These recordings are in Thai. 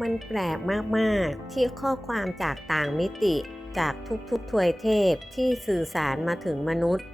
มันแปลกมากๆ ที่ข้อความจากต่างมิติจากทุกๆทวยเทพที่สื่อสารมาถึงมนุษย์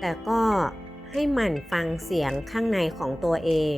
แต่ก็ให้หมั่นฟังเสียงข้างในของตัวเอง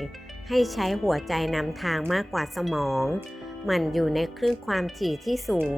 ให้ใช้หัวใจนำทางมากกว่าสมอง มันอยู่ในคลื่นความถี่ที่สูง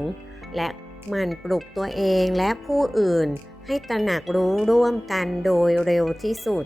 และมันปลุกตัวเองและผู้อื่นให้ตระหนักรู้ร่วมกันโดยเร็วที่สุด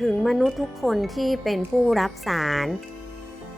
ถึงมนุษย์ทุกคนที่เป็นผู้รับสาร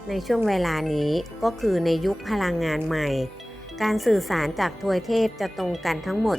ในช่วงเวลานี้ก็คือในยุคพลังงานใหม่ การสื่อสารจากทวยเทพจะตรงกันทั้งหมด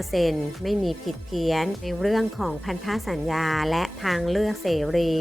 100%ไม่มีผิดเพี้ยนในเรื่องของพันธสัญญาและทางเลือกเสรี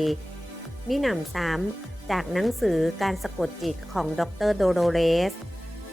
มิหนำซ้ำจากหนังสือการสะกดจิตของดรโดโรเรส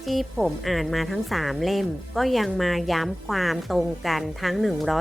ที่ผมอ่านมาทั้ง 3 เล่ม ก็ยังมาย้ำความตรงกันทั้ง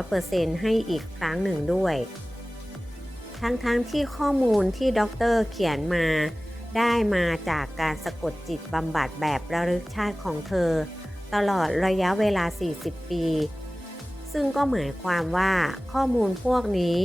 100%ให้อีกครั้งหนึ่งด้วย ทั้งๆทที่ข้อมูลที่ด็อกเตอร์เขียนมา ได้มาจากการสะกดจิตบำบัดแบบระลึกชาติของเธอ ตลอดระยะเวลา 40 ปี ซึ่งก็หมายความว่าข้อมูลพวกนี้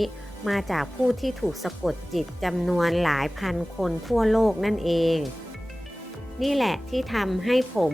มาจากผู้ที่ถูกสะกดจิตจำนวนหลายพันคนทั่วโลกนั่นเอง นี่แหละที่ทำให้ผม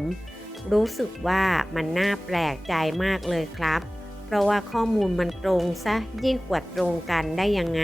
รู้สึกว่ามันน่าแปลกใจมากเลยครับ เพราะว่าข้อมูลมันตรงซะยิ่งกว่าตรงกันได้ยังไง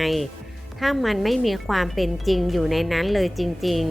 ถ้ามันไม่มีความเป็นจริงอยู่ในนั้นเลยจริง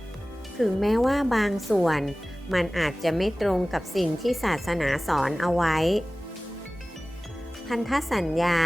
ๆ ถึงแม้ว่าบางส่วน มันอาจจะไม่ตรงกับสิ่งที่ศาสนาสอนเอาไว้ พันธสัญญา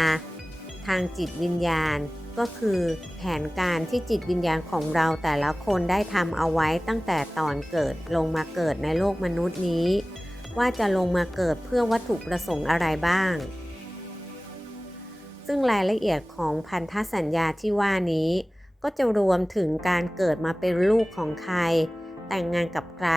ทางจิตวิญญาณก็คือแผนการที่จิตวิญญาณของเราแต่ละคนได้ทำเอาไว้ตั้งแต่ตอนเกิดลงมาเกิดในโลกมนุษย์นี้ ว่าจะลงมาเกิดเพื่อวัตถุประสงค์อะไรบ้าง ซึ่งรายละเอียดของพันธสัญญาที่ว่านี้ ก็จะรวมถึงการเกิดมาเป็นลูกของใคร แต่งงานกับใคร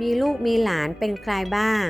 มีลูกมีหลานเป็นใครบ้าง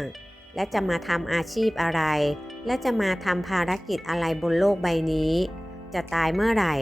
และจะมาทำอาชีพอะไร และจะมาทำภารกิจอะไรบนโลกใบนี้ จะตายเมื่อไหร่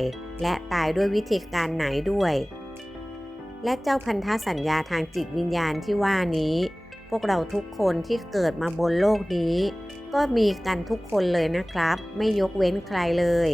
และตายด้วยวิธีการไหนด้วย และเจ้าพันธสัญญาทางจิตวิญญาณที่ว่านี้ วกเราทุกคนที่เกิดมาบนโลกนี้ ก็มีกันทุกคนเลยนะครับ ไม่ยกเว้นใครเลย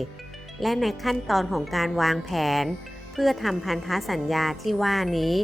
และในขั้นตอนของการวางแผน เพื่อทำพันธสัญญาที่ว่านี้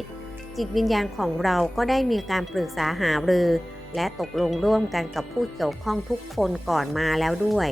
จิตวิญญาณของเราก็ได้มีการปรึกษาหารือ และตกลงร่วมกันกับผู้เกี่ยวข้องทุกคนก่อนมาแล้วด้วย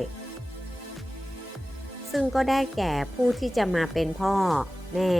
ซึ่งก็ได้แก่ผู้ที่จะมาเป็นพ่อ แม่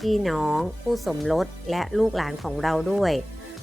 พี่น้อง ผู้สมรสและลูกหลานของเราด้วย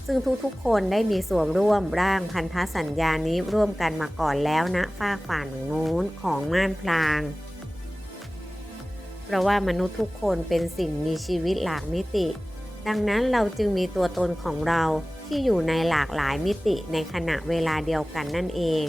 ซึ่งทุกๆ คนได้มีส่วนร่วมร่างพันธสัญญานี้ร่วมกันมาก่อนแล้วณฝ้ากฝ่านู้นของม่านพลางเพราะว่ามนุษย์ทุกคนเป็นสิ่งมีชีวิตหลากมิติ ดังนั้นเราจึงมีตัวตนของเราที่อยู่ในหลากหลายมิติในขณะเวลาเดียวกันนั่นเอง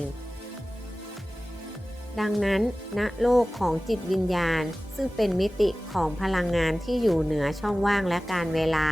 ดังนั้นณโลกของจิตวิญญาณ ซึ่งเป็นมิติของพลังงานที่อยู่เหนือช่องว่างและการเวลา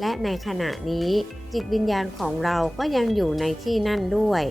และในขณะนี้จิตวิญญาณของเราก็ยังอยู่ในที่นั่นด้วย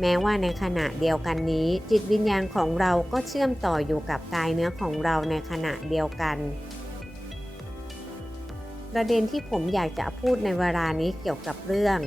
แม้ว่าในขณะเดียวกันนี้ จิตวิญญาณของเราก็เชื่อมต่ออยู่กับกายเนื้อของเราในขณะเดียวกัน ประเด็นที่ผมอยากจะพูดในเวลานี้เกี่ยวกับเรื่อง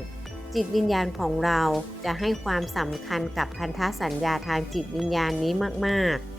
จิตวิญญาณของเราจะให้ความสำคัญกับพันธสัญญาทางจิตวิญญาณนี้มาก ๆ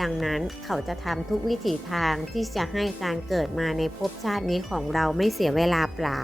ดังนั้นเขาจะทำทุกวิถีทางที่จะให้การเกิดมาในภพชาตินี้ของเราไม่เสียเวลาเปล่า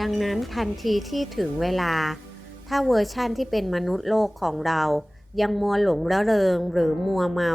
ดังนั้นทันทีที่ถึงเวลา ถ้าเวอร์ชั่นที่เป็นมนุษย์โลกของเรา ยังมัวหลงระเริงหรือมัวเมา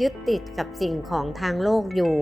ยึดติดกับสิ่งของทางโลกอยู่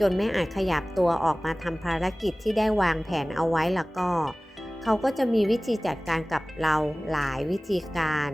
จนไม่อาจขยับตัวออกมาทำภารกิจที่ได้วางแผนเอาไว้แล้วก็ เขาก็จะมีวิธีจัดการกับเราหลายวิธีการ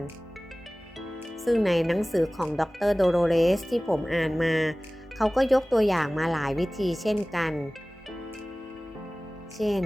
ซึ่งในหนังสือของดรโดโรเรสที่ผมอ่านมา เขาก็ยกตัวอย่างมาหลายวิธีเช่นกัน เช่น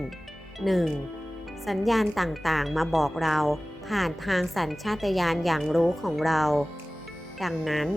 1. สัญญาณต่างๆ มาบอกเราผ่านทางสัญชาตญาณอย่างรู้ของเรา ดังนั้น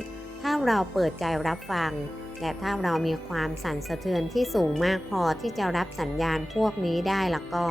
ถ้าเราเปิดใจรับฟัง และถ้าเรามีความสั่นสะเทือนที่สูงมากพอที่จะรับสัญญาณพวกนี้ได้แล้วก็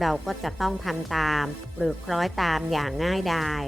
เราก็จะต้องทำตาม หรือคล้อยตามอย่างง่ายดาย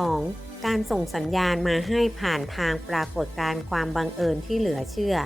2. การส่งสัญญาณมาให้ผ่านทางปรากฏการณ์ความบังเอิญที่เหลือเชื่อ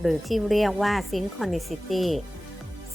หรือที่เรียกว่า synchronicity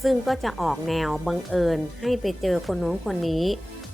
ซึ่งก็จะออกแนวบังเอิญให้ไปเจอคนนู้นคนนี้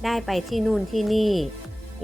ได้ไปที่นู่นที่นี่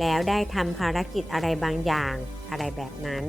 แล้วได้ทำภารกิจอะไรบางอย่างอะไรแบบนั้น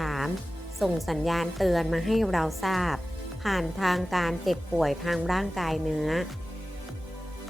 3. ส่งสัญญาณเตือนมาให้เราทราบ ผ่านทางการเจ็บป่วยทางร่างกายเนื้อ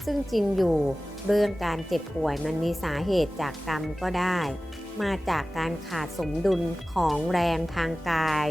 ซึ่งจริงอยู่เรื่องการเจ็บป่วยมันมีสาเหตุจากกรรมก็ได้ มาจากการขาดสมดุลของแรงทางกาย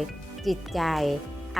จิตใจ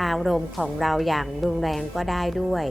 อารมณ์ของเราอย่างรุนแรงก็ได้ด้วย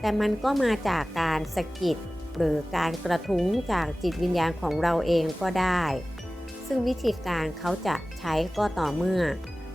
แต่มันก็มาจากการสะกิดหรือการกระทุ้งจากจิตวิญญาณของเราเองก็ได้ ซึ่งวิธีการเขาจะใช้ก็ต่อเมื่อ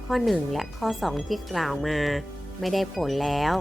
ข้อ 1 และข้อ 2 ที่กล่าวมา ไม่ได้ผลแล้ว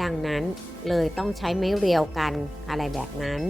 ดังนั้น เลยต้องใช้ไม้เรียวกันอะไรแบบนั้น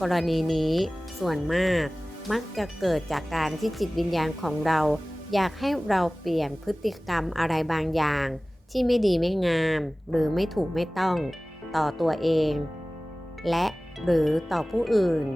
กรณีนี้ส่วนมากมักจะเกิดจากการที่จิตวิญญาณของเรา อยากให้เราเปลี่ยนพฤติกรรมอะไรบางอย่าง ที่ไม่ดีไม่งาม หรือไม่ถูกไม่ต้องต่อตัวเอง และหรือต่อผู้อื่น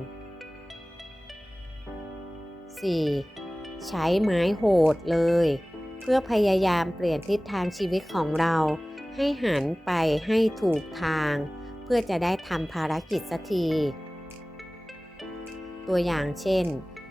4. ใช้ไม้โหดเลย เพื่อพยายามเปลี่ยนทิศทางชีวิตของเรา ให้หันไปให้ถูกทาง เพื่อจะได้ทำภารกิจสักที ตัวอย่างเช่น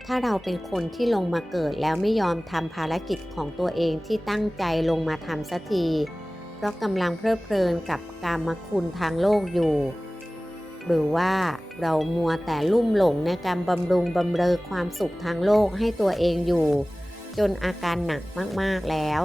ถ้าเราเป็นคนที่ลงมาเกิดแล้วไม่ยอมทำภารกิจของตัวเองที่ตั้งใจลงมาทำสักที เพราะกำลังเพลิดเพลินกับกามคุณทางโลกอยู่หรือว่าเรามัวแต่ลุ่มหลงในการบำรุงบำเรอความสุขทางโลกให้ตัวเองอยู่ จนอาการหนักมาก ๆ แล้ว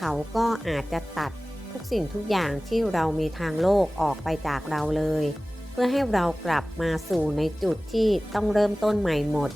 เขาก็อาจจะตัดทุกสิ่งทุกอย่างที่เรามีทางโลกออกไปจากเราเลย เพื่อให้เรากลับมาสู่ในจุดที่ต้องเริ่มต้นใหม่หมด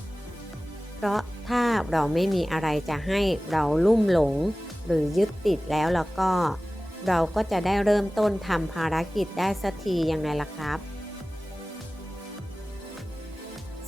เพราะถ้าเราไม่มีอะไรจะให้เราลุ่มหลง หรือยึดติดแล้วแล้วก็ เราก็จะได้เริ่มต้นทำภารกิจได้สักทียังไงล่ะครับ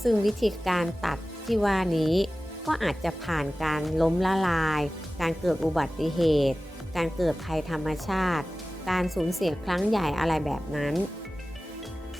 ซึ่งวิธีการตัดที่ว่านี้ก็อาจจะผ่านการล้มละลาย การเกิดอุบัติเหตุ การเกิดภัยธรรมชาติ การสูญเสียครั้งใหญ่อะไรแบบนั้น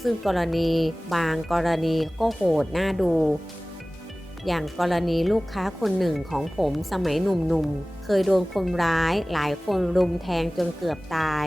ซึ่งกรณีบางกรณีก็โหดน่าดู อย่างกรณีลูกค้าคนหนึ่งของผมสมัยหนุ่มๆ เคยโดนคนร้ายหลายคนรุมแทงจนเกือบตาย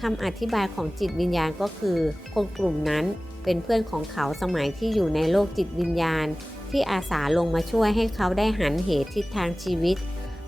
คำอธิบายของจิตวิญญาณก็คือ คนกลุ่มนั้นเป็นเพื่อนของเขาสมัยที่อยู่ในโลกจิตวิญญาณ ที่อาสาลงมาช่วยให้เขาได้หันเหตุทิศทางชีวิต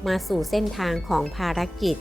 มาสู่เส้นทางของภารกิจ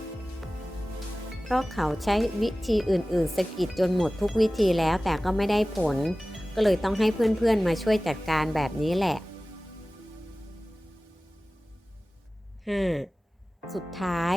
เพราะเขาใช้วิธีอื่น ๆสกิดจนหมดทุกวิธีแล้วแต่ก็ไม่ได้ผล ก็เลยต้องให้เพื่อน ๆ มาช่วยจัดการแบบนี้แหละ 5. สุดท้าย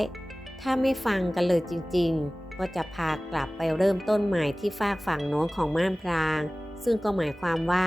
ถ้าไม่ฟังกันเลยจริง ๆ ก็จะพากลับไปเริ่มต้นใหม่ที่ฝากฝั่งโน้นของม่านพราง ซึ่งก็หมายความว่า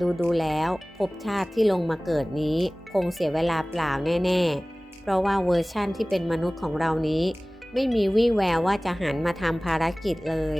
ดูดูแล้วภพชาติที่ลงมาเกิดนี้ คงเสียเวลาเปล่าแน่ ๆ เพราะว่าเวอร์ชั่นที่เป็นมนุษย์ของเรานี้ ไม่มีวี่แววว่าจะหันมาทำภารกิจเลย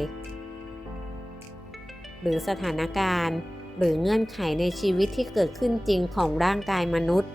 หรือสถานการณ์ หรือเงื่อนไขในชีวิตที่เกิดขึ้นจริงของร่างกายมนุษย์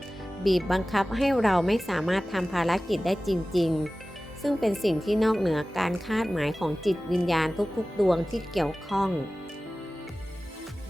บีบบังคับให้เราไม่สามารถทำภารกิจได้จริง ๆ ซึ่งเป็นสิ่งที่นอกเหนือการคาดหมายของจิตวิญญาณทุกๆ ดวงที่เกี่ยวข้อง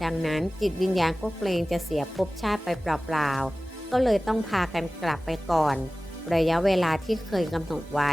ดังนั้นจิตวิญญาณก็เกรงจะเสียภพชาติไปเปล่าๆ ก็เลยต้องพากันกลับไปก่อน ระยะเวลาที่เคยกำหนดไว้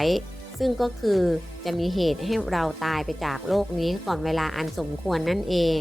ซึ่งก็คือจะมีเหตุให้เราตายไปจากโลกนี้ก่อนเวลาอันสมควรนั่นเอง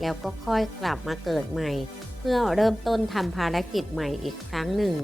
แล้วก็ค่อยกลับมาเกิดใหม่ เพื่อเริ่มต้นทำภารกิจใหม่อีกครั้งหนึ่ง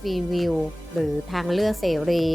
ฟรีวิวหรือทางเลือกเสรี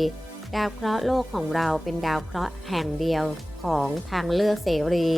ดาวเคราะห์โลกของเราเป็นดาวเคราะห์แห่งเดียวของทางเลือกเสรี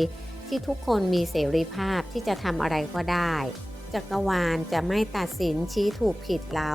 ที่ทุกคนมีเสรีภาพที่จะทำอะไรก็ได้ จักรวาลจะไม่ตัดสินชี้ถูกผิดเรา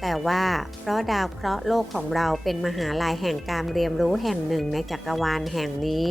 แต่ว่าเพราะดาวเคราะห์โลกของเราเป็นมหาลัยแห่งการเรียนรู้แห่งหนึ่งในจักรวาลแห่งนี้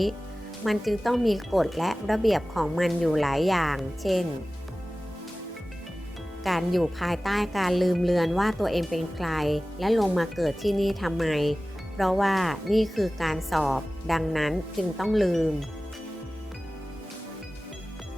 มันจึงต้องมีกฎและระเบียบของมันอยู่หลายอย่าง เช่น การอยู่ภายใต้การลืมเลือนว่าตัวเองเป็นใคร และลงมาเกิดที่นี่ทำไม เพราะว่านี่คือการสอบ ดังนั้นจึงต้องลืม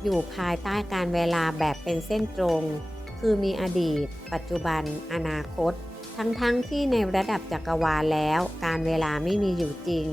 อยู่ภายใต้การเวลาแบบเป็นเส้นตรง คือมีอดีต ปัจจุบัน อนาคต ทั้งๆทที่ในระดับจักรวาลแล้ว การเวลาไม่มีอยู่จริง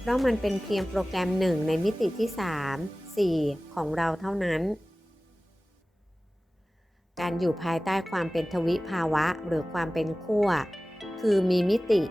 เพราะมันเป็นเพียงโปรแกรมหนึ่งในมิติที่ 3 4 ของเราเท่านั้น การอยู่ภายใต้ความเป็นทวิภาวะหรือความเป็นขั้ว คือมีมิติ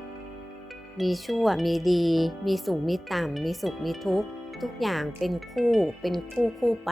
มีชั่ว มีดี มีสูง มีต่ำ มีสุข มีทุกข์ ทุกอย่างเป็นคู่ เป็นคู่คู่ไป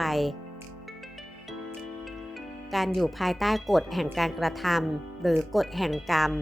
การอยู่ภายใต้กฎแห่งการกระทำหรือกฎแห่งกรรม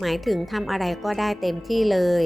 หมายถึงทำอะไรก็ได้เต็มที่เลย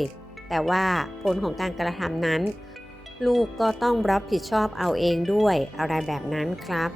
แต่ว่าผลของการกระทำนั้น ลูกก็ต้องรับผิดชอบเอาเองด้วยอะไรแบบนั้นครับ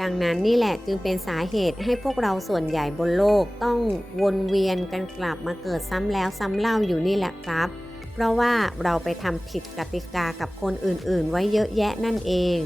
ดังนั้นนี่แหละจึงเป็นสาเหตุให้พวกเราส่วนใหญ่บนโลกต้องวนเวียนกันกลับมาเกิดซ้ำแล้วซ้ำเล่าอยู่นี่แหละครับ เพราะว่าเราไปทำผิดกติกากับคนอื่นๆ ไว้เยอะแยะนั่นเอง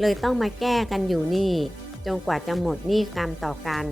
เลยต้องมาแก้กันอยู่นี่ จนกว่าจะหมดหนี้กรรมต่อกัน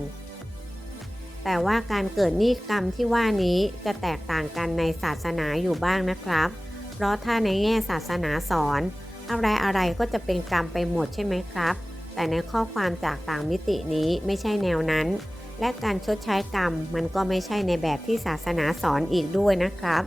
แต่ว่าการเกิดหนี้กรรมที่ว่านี้จะแตกต่างกันในศาสนาอยู่บ้างนะครับ เพราะถ้าในแง่ศาสนาสอน อะไรอะไรๆก็จะเป็นกรรมไปหมดใช่ไหมครับ แต่ในข้อความจากต่างมิตินี้ไม่ใช่แนวนั้น และการชดใช้กรรมมันก็ไม่ใช่ในแบบที่ศาสนาสอนอีกด้วยนะครับ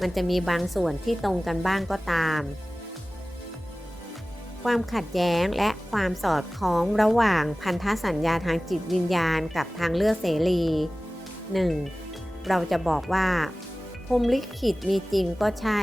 มันจะมีบางส่วนที่ตรงกันบ้างก็ตาม ความขัดแย้งและความสอดคล้องระหว่างพันธสัญญาทางจิตวิญญาณกับทางเลือกเสรี 1. เราจะบอกว่าพรมลิขิตมีจริงก็ใช่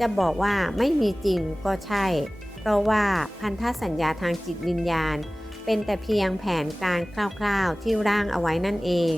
จะบอกว่าไม่มีจริงก็ใช่ เพราะว่าพันธสัญญาทางจิตวิญญาณ เป็นแต่เพียงแผนการคร่าวๆที่ร่างเอาไว้นั่นเอง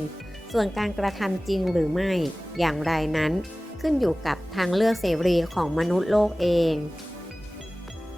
ส่วนการกระทำจริงหรือไม่อย่างไรนั้น ขึ้นอยู่กับทางเลือกเสรีของมนุษย์โลกเอง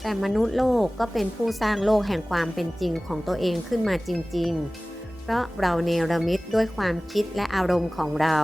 แต่มนุษย์โลกก็เป็นผู้สร้างโลกแห่งความเป็นจริงของตัวเองขึ้นมาจริง ๆ เพราะเราเนรมิตด้วยความคิดและอารมณ์ของเรา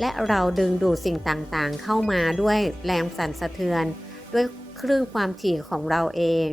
และเราดึงดูดสิ่งต่างๆ เข้ามาด้วยแรงสั่นสะเทือนด้วย คลื่นความถี่ของเราเอง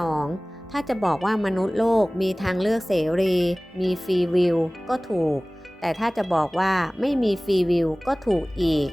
2. ถ้าจะบอกว่ามนุษย์โลกมีทางเลือกเสรี มีฟรีวิวก็ถูก แต่ถ้าจะบอกว่าไม่มีฟรีวิวก็ถูกอีก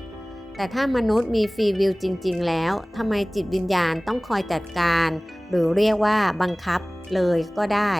แต่ถ้ามนุษย์มีฟรีวิวจริง ๆ แล้วทำไมจิตวิญญาณต้องคอยจัดการ หรือเรียกว่าบังคับเลยก็ได้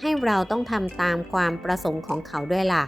ให้เราต้องทำตามความประสงค์ของเขาด้วยล่ะ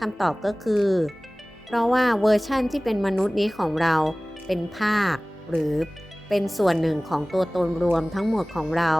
คำตอบก็คือ เพราะว่าเวอร์ชั่นที่เป็นมนุษย์นี้ของเราเป็นภาค หรือเป็นส่วนหนึ่งของตัวตนรวมทั้งหมดของเรา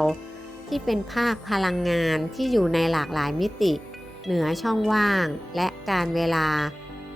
ที่เป็นภาคพลังงานที่อยู่ในหลากหลายมิติ เหนือช่องว่างและการเวลา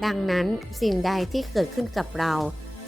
ดังนั้นสิ่งใดที่เกิดขึ้นกับเรา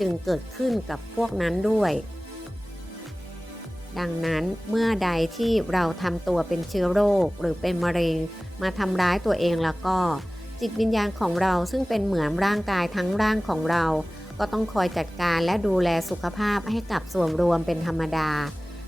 จึงเกิดขึ้นกับพวกนั้นด้วย ดังนั้นเมื่อใดที่เราทำตัวเป็นเชื้อโรคหรือเป็นมะเร็งมาทำร้ายตัวเองแล้วก็ จิตวิญญาณของเราซึ่งเป็นเหมือนร่างกายทั้งร่างของเรา ก็ต้องคอยจัดการและดูแลสุขภาพให้กับส่วนรวมเป็นธรรมดา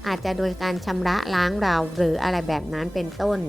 อาจจะโดยการชำระล้างเราหรืออะไรแบบนั้นเป็นต้น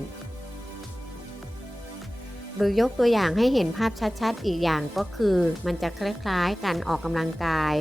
หรือยกตัวอย่างให้เห็นภาพชัดๆ อีกอย่างก็คือ มันจะคล้ายๆ การออกกำลังกาย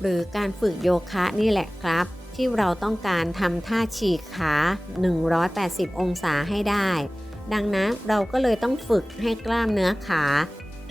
หรือการฝึกโยคะนี่แหละครับ ที่เราต้องการทำท่าฉีกขา 180 องศาให้ได้ ดังนั้นเราก็เลยต้องฝึกให้กล้ามเนื้อขา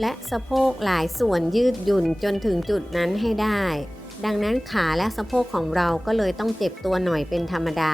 และสะโพกหลายส่วนยืดหยุ่นจนถึงจุดนั้นให้ได้ ดังนั้นขาและสะโพกของเราก็เลยต้องเจ็บตัวหน่อยเป็นธรรมดา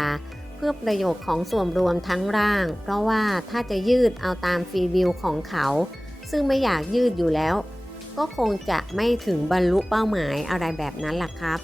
เพื่อประโยชน์ของส่วนรวมทั้งร่าง เพราะว่าถ้าจะยืดเอาตามฟรีวิวของเขา ซึ่งไม่อยากยืดอยู่แล้ว ก็คงจะไม่ถึงบรรลุเป้าหมายอะไรแบบนั้นล่ะครับ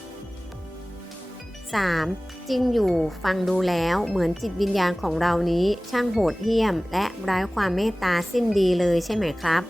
3. จริงอยู่ฟังดูแล้วเหมือนจิตวิญญาณของเรานี้ช่างโหดเหี้ยม และไร้ความเมตตาสิ้นดีเลยใช่ไหมครับ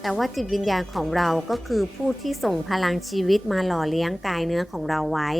แต่ว่าจิตวิญญาณของเราก็คือผู้ที่ส่งพลังชีวิตมาหล่อเลี้ยงกายเนื้อของเราไว้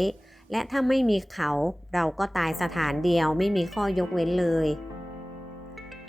และถ้าไม่มีเขาเราก็ตายสถานเดียวไม่มีข้อยกเว้นเลย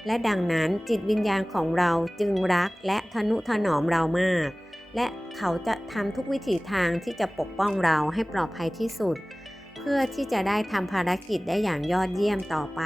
และดังนั้นจิตวิญญาณของเราจึงรักและทนุถนอมเรามาก และเขาจะทำทุกวิถีทางที่จะปกป้องเราให้ปลอดภัยที่สุดเพื่อที่จะได้ทำภารกิจได้อย่างยอดเยี่ยมต่อไป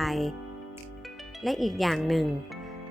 และอีกอย่างหนึ่ง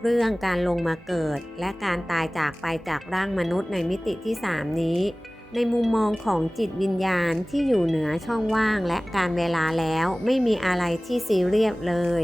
เรื่องการลงมาเกิดและการตายจากไปจากร่างมนุษย์ในมิติที่ 3 นี้ ในมุมมองของจิตวิญญาณที่อยู่เหนือช่องว่างและการเวลาแล้วไม่มีอะไรที่ซีเรียสเลย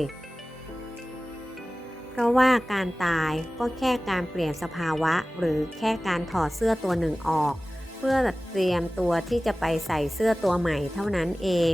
เพราะว่าการตายก็แค่การเปลี่ยนสภาวะ หรือแค่การถอดเสื้อตัวหนึ่งออก เพื่อเตรียมตัวที่จะไปใส่เสื้อตัวใหม่เท่านั้นเอง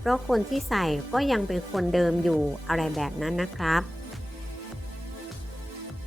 เพราะคนที่ใส่ก็ยังเป็นคนเดิมอยู่อะไรแบบนั้นนะครับ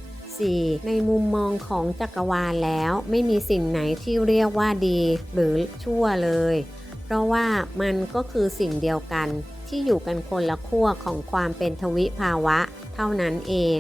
4. ในมุมมองของจักรวาลแล้วไม่มีสิ่งไหนที่เรียกว่าดีหรือชั่วเลย เพราะว่ามันก็คือสิ่งเดียวกันที่อยู่กันคนละขั้วของความเป็นทวิภาวะเท่านั้นเอง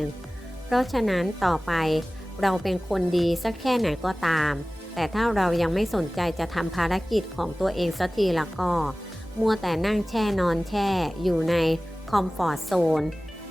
เพราะฉะนั้นต่อไปเราเป็นคนดีสักแค่ไหนก็ตาม แต่ถ้าเรายังไม่สนใจจะทำภารกิจของตัวเองสักทีละก็ มัวแต่นั่งแช่นอนแช่ อยู่ในคอมฟอร์ทโซน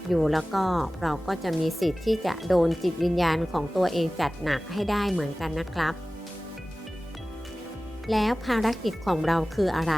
อยู่แล้วก็เราก็จะมีสิทธิ์ที่จะโดนจิตวิญญาณของตัวเองจัดหนักให้ได้เหมือนกันนะครับ แล้วภารกิจของเราคืออะไร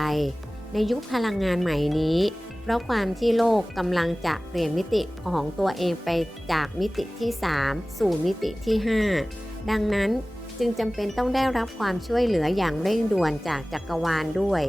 ในยุคพลังงานใหม่นี้ เพราะความที่โลกกำลังจะเปลี่ยนมิติของตัวเองไปจากมิติที่ 3 สู่มิติที่ 5 ดังนั้น จึงจำเป็นต้องได้รับความช่วยเหลืออย่างเร่งด่วนจากจักรวาลด้วย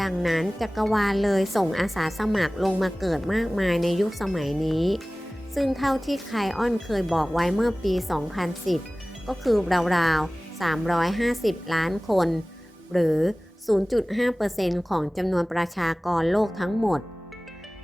ดังนั้นจักรวาลเลยส่งอาสาสมัครลงมาเกิดมากมายในยุคสมัยนี้ ซึ่งเท่าที่ไคออนเคยบอกไว้เมื่อปี 2010 ก็คือราวๆ 350 ล้านคน หรือ 0.5%ของจำนวนประชากรโลกทั้งหมด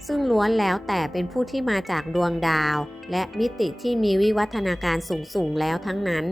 ซึ่งล้วนแล้วแต่เป็นผู้ที่มาจากดวงดาว และมิติที่มีวิวัฒนาการสูงๆแล้วทั้งนั้น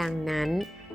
ดังนั้น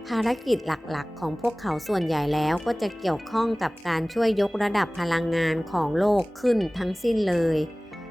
ภารกิจหลักๆ ของพวกเขาส่วนใหญ่แล้วก็จะเกี่ยวข้องกับการช่วยยกระดับพลังงานของโลกขึ้นทั้งสิ้นเลย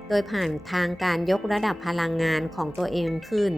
โดยผ่านทางการยกระดับพลังงานของตัวเองขึ้น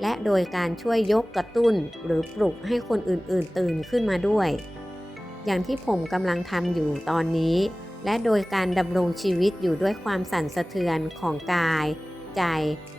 และโดยการช่วยยกกระตุ้นหรือปลุกให้คนอื่นๆ ตื่นขึ้นมาด้วย อย่างที่ผมกำลังทำอยู่ตอนนี้ และโดยการดำรงชีวิตอยู่ด้วยความสั่นสะเทือนของกาย ใจ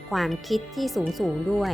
ความคิดที่สูงสูงๆด้วย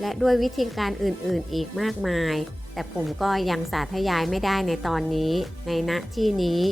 และด้วยวิธีการอื่นๆอีกมากมาย แต่ผมก็ยังสาธยายไม่ได้ในตอนนี้ในณที่นี้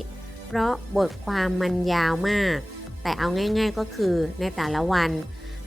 เพราะบทความมันยาวมาก แต่เอาง่ายๆก็คือในแต่ละวัน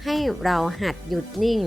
ให้เราหัดหยุดนิ่ง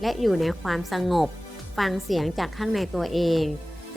และอยู่ในความสงบ ฟังเสียงจากข้างในตัวเอง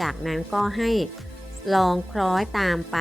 จากนั้นก็ให้ลองคล้อยตามไป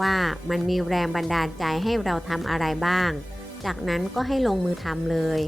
ว่ามันมีแรงบันดาลใจให้เราทำอะไรบ้าง จากนั้นก็ให้ลงมือทำเลย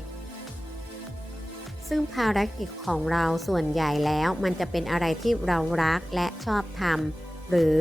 ซึ่งภารกิจของเราส่วนใหญ่แล้วมันจะเป็นอะไรที่เรารักและชอบทำหรือ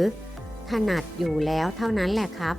ถนัดอยู่แล้วเท่านั้นแหละครับ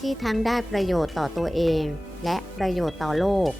ที่ทั้งได้ประโยชน์ต่อตัวเอง และประโยชน์ต่อโลก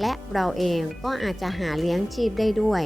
และเราเองก็อาจจะหาเลี้ยงชีพได้ด้วย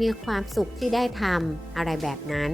มีความสุขที่ได้ทำอะไรแบบนั้น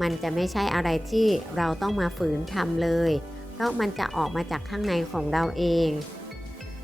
มันจะไม่ใช่อะไรที่เราต้องมาฝืนทำเลย เพราะมันจะออกมาจากข้างในของเราเอง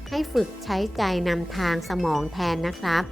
ให้ฝึกใช้ใจนำทางสมองแทนนะครับ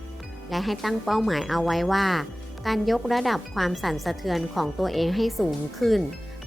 และให้ตั้งเป้าหมายเอาไว้ว่า การยกระดับความสั่นสะเทือนของตัวเองให้สูงขึ้น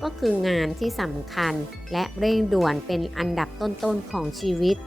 ก็คืองานที่สำคัญและเร่งด่วนเป็นอันดับต้นๆของชีวิต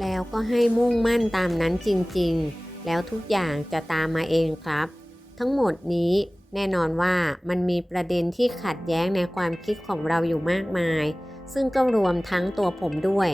แล้วก็ให้มุ่งมั่นตามนั้นจริงๆ แล้วทุกอย่างจะตามมาเองครับ ทั้งหมดนี้แน่นอนว่ามันมีประเด็นที่ขัดแย้งในความคิดของเราอยู่มากมาย ซึ่งก็รวมทั้งตัวผมด้วย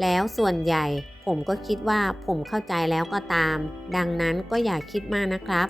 แล้วส่วนใหญ่ ผมก็คิดว่าผมเข้าใจแล้วก็ตาม ดังนั้นก็อย่าคิดมากนะครับ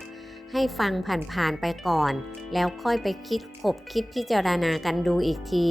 ให้ฟังผ่านๆไปก่อน แล้วค่อยไปคิดขบคิดพิจารณากันดูอีกที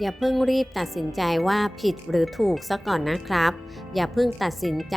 อย่าเพิ่งรีบตัดสินใจว่าผิดหรือถูกซะก่อนนะครับ อย่าเพิ่งตัดสินใจ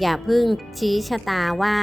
อย่าเพิ่งชี้ชะตาว่า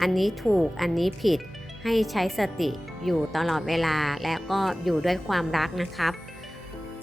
อันนี้ถูกอันนี้ผิด ให้ใช้สติอยู่ตลอดเวลาและก็อยู่ด้วยความรักนะครับ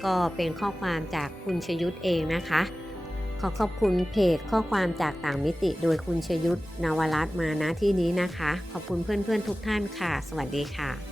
ก็เป็นข้อความจากคุณชยุทธเองนะคะ ขอขอบคุณเพจข้อความจากต่างมิติ โดยคุณชยุทธนวรัตน์มาณที่นี้นะคะ ขอบคุณเพื่อนๆทุกท่านค่ะ สวัสดีค่ะ